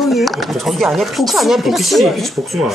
감동이에요? 저기 아니야? 피치 아니야? 피치? 피치 피치 복숭아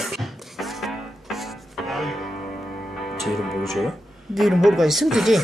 제 이름 모르셔요? 네 이름 모르고 승주지?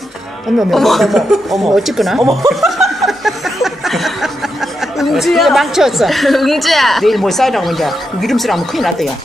어머 어머 어머 어머 어머 어쨌거나 어머 응주야 망쳤어 응주야. 내일 뭘 쌓이라고 이제 이름 쓰라면 큰일 났대요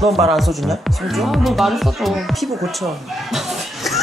넌 말 안 써주냐? 승주? 너 말을 써줘. 피부 고쳐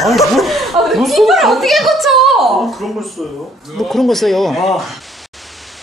아니 뭐 아, 근데 피부를 어떻게 고쳐? 그런 걸 써요 뭐 그런 거 써요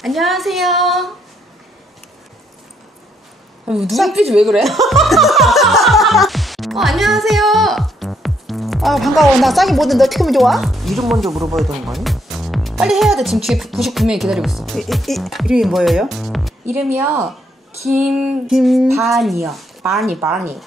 안녕하세요. 어, 눈빛이 왜 그래? 어, 안녕하세요. 아 반가워 나 쌍이 뭐든 어떻게 하면 좋아? 이름 먼저 물어봐야 되는 거 아니야? 빨리 해야 돼. 지금 뒤에 99명이 기다리고 있어. 이, 이, 이, 이름이 뭐예요? 이름이요. 김... 김- 반이요. 바니, 바니.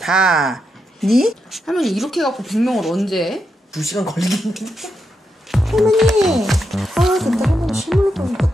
다니? 할머니 이렇게 해갖고 100명을 언제 해? 두 시간 걸리겠는데 할머니 아 근데 할머니 실물로 보니까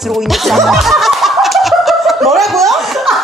들어오고 있는 뭐라고요?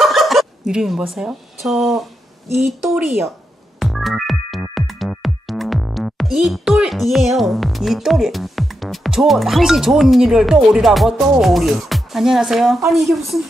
이름이 뭐세요? 저 이똘이요. 이똘이에요. 이 또리 조, 항시 좋은 일을 또 오리라고 또 오리 안녕하세요 아니 이게 무슨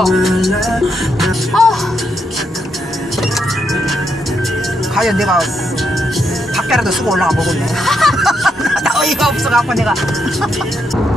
아, 떨려. 과연 내가 밖에라도 쓰고 올라가 먹었네 나 어이가 없어갖고 내가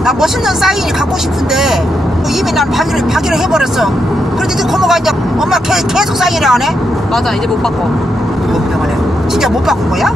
나 멋있는 사인이 갖고 싶은데 이미 난 파기를, 파기를 해버렸어 그런데 이 고모가 이제 엄마 개, 계속 사인을 안 해? 맞아, 이제 못 바꿔. 용병을 해 진짜 못 바꾼 거야?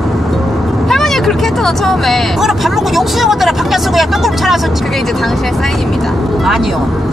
할머니가 그렇게 했잖아, 처음에. 그거는 밥 먹고 용수형 것들아 밖에 쓰고 그냥 똥그릇 차려서 그게 이제 당신의 사인입니다. 아니요.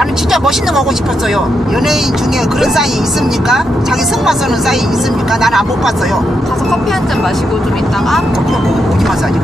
나는 진짜 멋있는 거 하고 싶었어요. 연예인 중에 그런 사이 있습니까? 자기 승마 써는 사이 있습니까? 나는 안 못 봤어요. 가서 커피 한 잔 마시고 좀 있다가 커피가 뭐 오지마 싸지.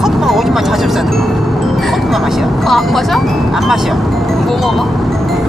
커피가 오지마 자주 싸더만. 커피만 마셔. 어, 안 마셔? 안 마셔. 뭐 먹어?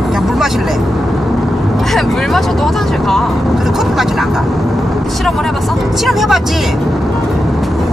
그냥 물 마실래. 물 마셔도 화장실 가. 그래 커피까지는 안 가. 실험을 해봤어? 실험해봤지.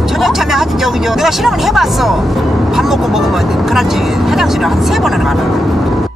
저녁 참에 하지 저기 저 내가 실험을 해봤어. 밥 먹고 먹으면 그날지 화장실을 한 세 번은 가는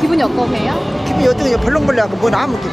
기분이 어떠세요? 기분이 어떻게 벌렁벌렁하고 뭐 아무 기분.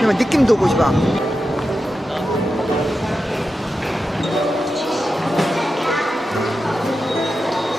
그냥 느낌도 오고 싶어.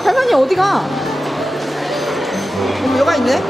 할머니 어디가? 어머 여가 있네.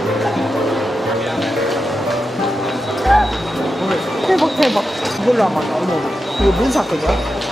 대박 대박. 이걸로 한번 어머 이거 뭔 사건이야?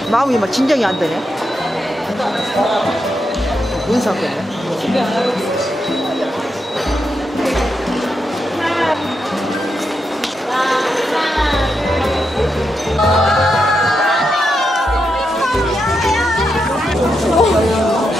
마음이 막 진정이 안 되네. 뭔 사건이야?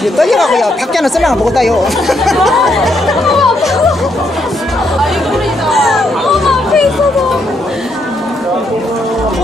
이거 떨려가고요. 밖에는 쓰려고 못다요.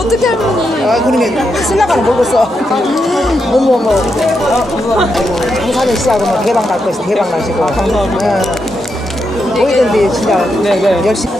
어떻게 할머니? 아, 그러게 쓰려고는 먹었어. 어머 어머. 강사는 씨하고 뭐 대박 날 것이 대박 나시고. 응. 보이던데 진짜 열심히.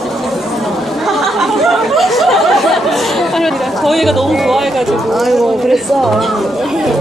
저희가 너무 좋아해가지고 아이고 그랬어.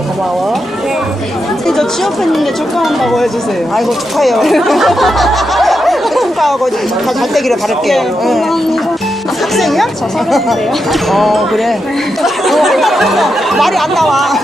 고마워. 저 취업했는데 축하한다고 해주세요. 아이고 축하해요. 축하하고 다 잘 되기를 바랄게요. 응. 학생이야? 저 서른인데요. 어 그래. 어, 말이 안 나와.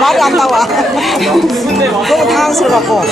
말이 안 나와. 너무 당황스러워갖고.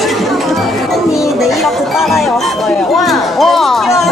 언니 네일 아트 따라해 왔어요. 와. 와.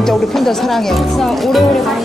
진짜 우리 팬들 사랑해. 진짜 오래오래 가요.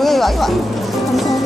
왜 아이고.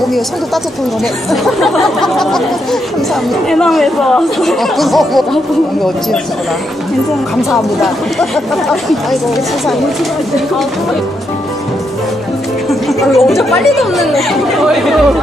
어미 손도 따뜻한 거네. 감사합니다. 해남에서 왔어요. 어미 어찌였구나. 감사합니다. 아이고 세상에. 엄청 빨리 돕는 하나,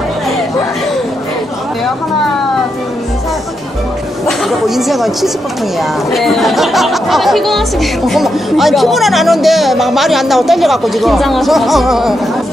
셋. 그리고 인생은 70보통이야. 네. 피곤하시게. 어머, 아니 피곤은 안 오는데 막 말이 안 나고 떨려갖고 지금. 긴장하셔가지고.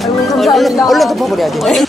얼른, 얼른 덮어버려야지.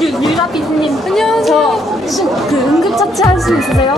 율라 비스님. 안녕하세요. 신, 그 응급처치 할 수 있으세요?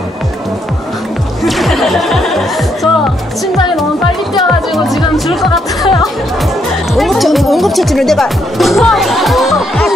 저 심장이 너무 빨리 뛰어가지고 지금 죽을 것 같아요. 응급처, 응급처치는 내가. 아,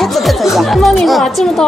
이거. 할머니 저 아침부터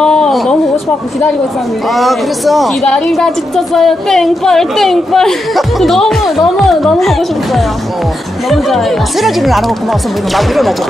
너무 보고 싶어갖고 기다리고 있었는데 아, 그랬어? 기다리다 지쳤어요 땡벌 땡벌 너무 너무 너무 보고 싶었어요 너무 좋아해요 쓰러지는 안 하고 고마워서 뭐 이거 막 일어나죠.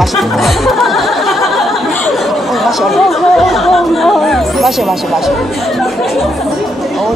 어, 마셔, 얼른. 어, 어, 어, 어. 마셔, 마셔, 마셔. 어,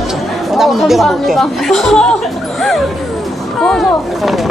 참. 어, 나는 내가 먹을게. 감사합니다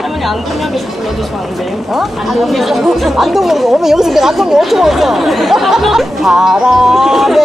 어, 저 어? 안동역 오면 여기서 내가 안동역 5초 먹었어. 바람에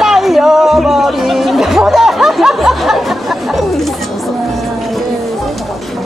날려버린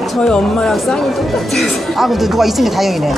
저희 엄마랑 쌍이 똑같아서. 아 근데 누가 있으면 다행이네.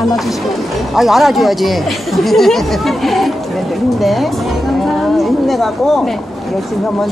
안아주시면. 아유 안아줘야지. 그래도 힘내. 어, 힘내갖고 열심히 하면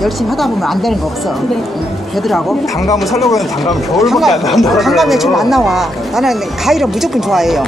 열심히 하다 보면 안 되는 거 없어. 응, 되더라고. 단감을 살려고 하는 단감은 겨울밖에 안 단감, 나온다. 단감에 좀안 나와. 나는 가위를 무조건 좋아해요.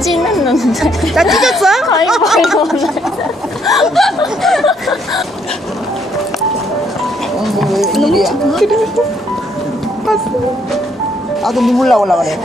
찐했는데 나 찢었어? 아이고 아이고 어머 왜 일이야? 나도 눈물 나 올라 그래.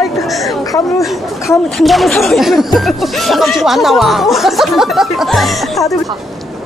아니, 감을, 감을, 단감을 사고 있는. 단감 지금 안 나와. 다들.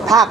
박.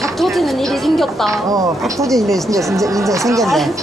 박 터지는 일이 생겼다 어, 박토진 이래 진짜 진짜 인생 생겼네.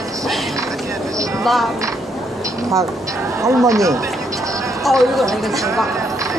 나박 할머니. 어, 이거 이거 대박.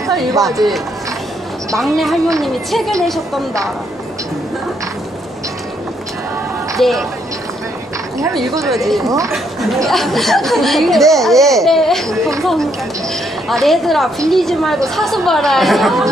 빨리 읽어야지. 막내 할머님이 책을 내셨던다. 네. 아니, 하면 읽어줘야지. 어? 네, 네, 예. 네, 감사합니다. 아, 얘들아, 빌리지 말고 사서 말아요.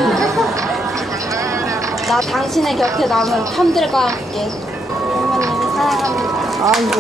나 당신의 곁에 남은 편들과 함께. 할머님 사랑합니다. 아이고.